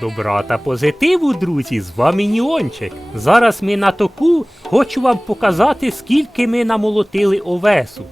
Добра та позитиву, друзі, з вами Ніончик. Зараз ми на току хочу вам показати, скільки ми намолотили овесу.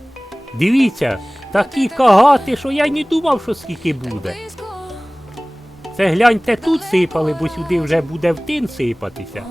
Дивіться, такі кагати, що я не думав, що скільки буде. Це гляньте тут сипали, бо сюди вже буде в тин сипатися.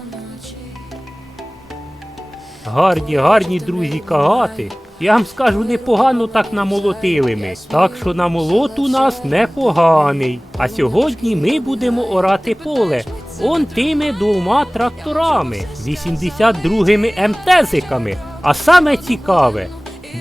Гарні, гарні друзі кагати. Я вам скажу, непогано так намолотили ми. Так що намолот у нас непоганий. А сьогодні ми будемо орати поле. Он тими двома тракторами, 82-ми МТЗиками. А саме цікаве,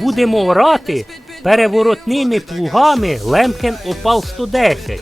будемо орати переворотними плугами Лемкен Опал 110.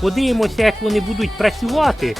Подивимося, як вони будуть працювати.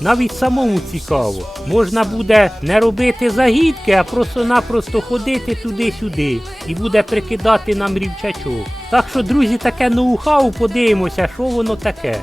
Навіть самому цікаво. Можна буде не робити загідки, а просто-напросто ходити туди-сюди і буде прикидати нам рівчачок. Так що, друзі, таке ноу-хау, подивимося, що воно таке.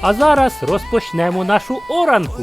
А зараз розпочнемо нашу оранку.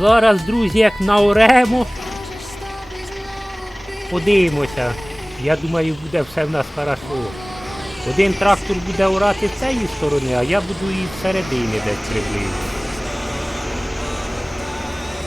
Зараз, друзі, як наоремо. Подивимося. Я думаю, буде все в нас хорошо. Один трактор буде орати з цієї сторони, а я буду і всередині десь приблизно.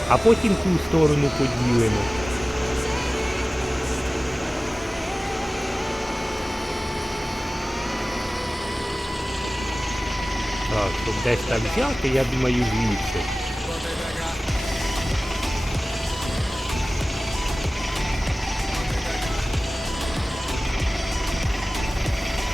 А потім ту сторону поділимо. Так, щоб десь так взяти, я думаю, звідси.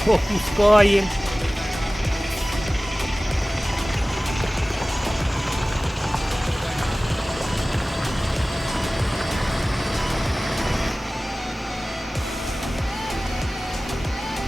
Опускаємо.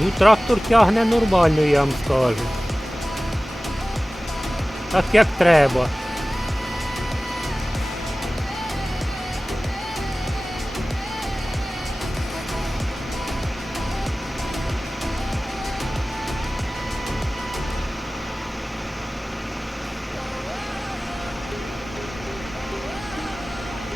Ну, трактор тягне нормально, я вам скажу. Так як треба.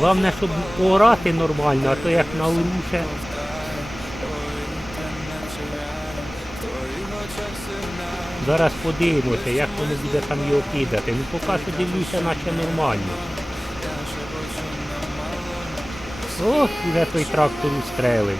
Головне, щоб орати нормально, а то як на уруше. Зараз подивимося, як воно буде там його кидати. Ну поки що дивлюся, наче нормально. Ох, вже той трактор устрелив.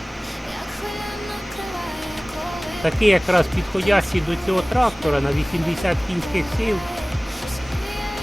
Такий якраз підходящий до цього трактора на 80 кінських сил.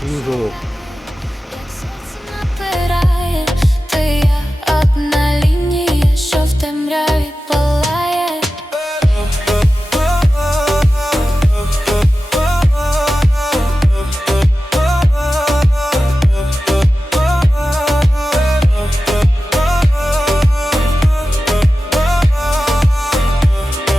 Плужок.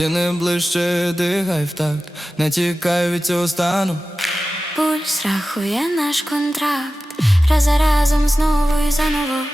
Стіни ближче, дихай в такт, не тікай від цього стану. Пульс рахує наш контракт, раз за разом знову і заново.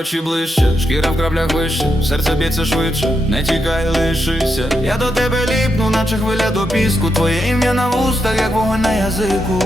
Очі ближче, шкіра в краплях вище, серце б'ється швидше, не тікай, лишися. Я до тебе ліпну, наче хвиля до піску. Твоє ім'я на вустах, як вогонь на язику.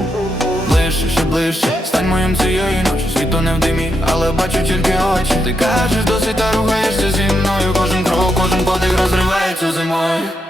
Ближче, ще ближче, стань моїм цієї ночі. Світло не в димі, але бачу тільки очі. Ти кажеш, досить та рухаєшся зі мною. Кожен крок, кожен подих розривається зимою.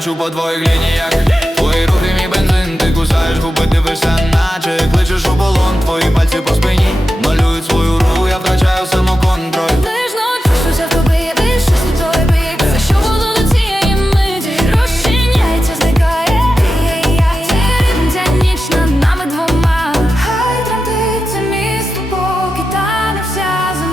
Лечу по твоїх лініях. Твої рухи мій бензин, ти кусаєш губи, дивишся наче Кличеш у полон, твої пальці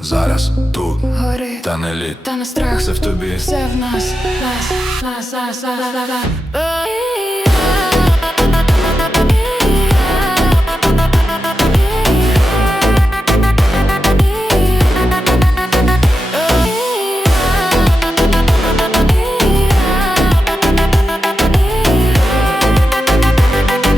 Зараз, тут, гори, та не літ Та не страх. Все в тобі. Все в нас, нас, нас, нас, нас, нас, нас.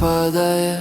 Падає,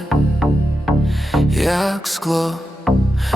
як скло,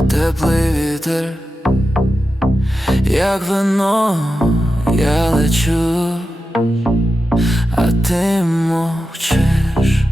теплий вітер, як вино я лечу, а ти мовчиш.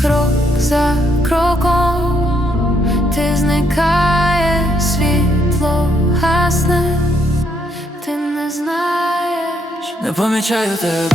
Крок за кроком ти зникає, світло гасне, ти не знаєш. Не помічаю тебе,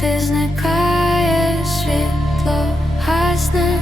ти зникає світло гасне,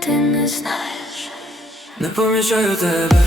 ти не знаєш. Не помічаю тебе,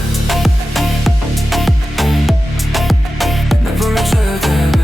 не помічаю тебе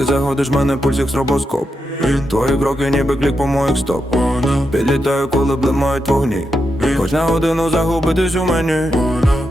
Ти заходиш мене пульс як стробоскоп. Твої кроки ніби клік по моїх стоп. Підлітаю, коли блимають вогні. Хоч на годину загубитись у мені.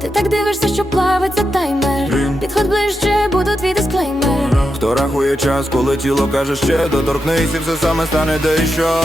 Ти так дивишся, що плавиться таймер. Підход ближче, буду твій дисклеймер. Хто рахує час, коли тіло каже ще Доторкнись і все саме стане де і що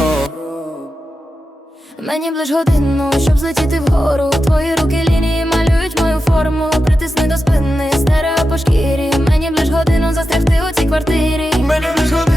Мені б лиш годину, щоб злетіти вгору. Твої руки лінії малюють мою форму. Притисни до спини, стерео по шкірі. Мені б лиш годину застрягти у цій квартирі. Мені лиш годину.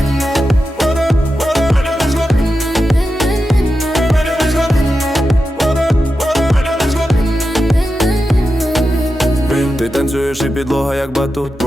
Ти танцюєш і підлога як батут.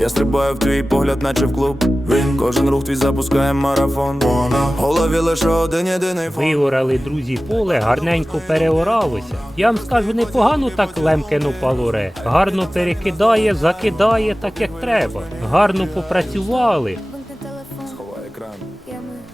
Я стрибаю в твій погляд, наче в клуб Кожен рух твій запускає марафон В голові лише один єдиний фон Виорали друзі поле, гарненько переоралося. Я вам скажу, непогано так лемкено палоре. Гарно перекидає, закидає так як треба. Гарно попрацювали.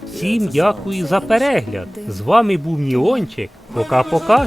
Всім дякую за перегляд. З вами був Ніончик. Пока-пока.